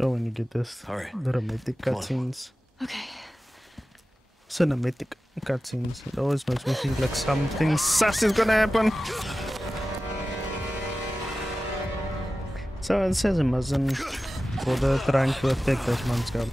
Oh, when you get this, All right. the dramatic Come cutscenes, Okay. cinematic cutscenes. It always makes me think like something sus is gonna happen. So it says Amazon for the trying to attack this man's gun.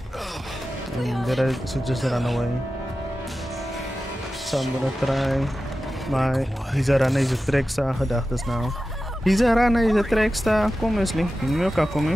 And there I should just run away. So I'm gonna try my he's a runner, he's a trekster gedagtes nou. He's a runner, he's a trekster. Kom Wesley, jy moet my ook afkom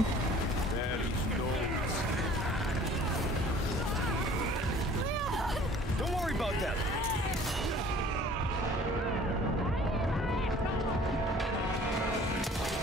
them.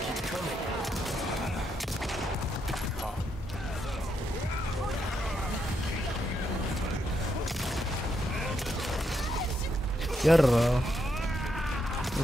Keep coming. Oh. Jarra.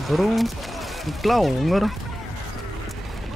Bro, klaunger.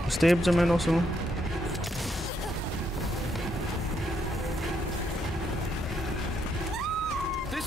Stebt er man også.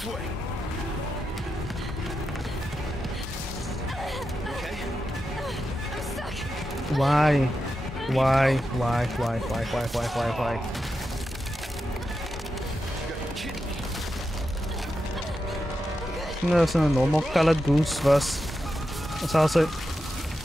This way. Okay. I'm stuck. Why? Why? Why? Why? Why? Why? Why? Why? Why? You gotta be kidding me. Nou, als er een normal colored goose was, als als er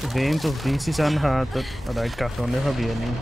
event of dienstjes aan gaat, dat dat ik kan gewoon niet gebeuren.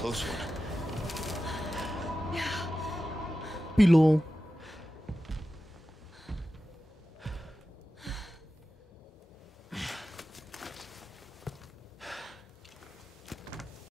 Close one. Pillow.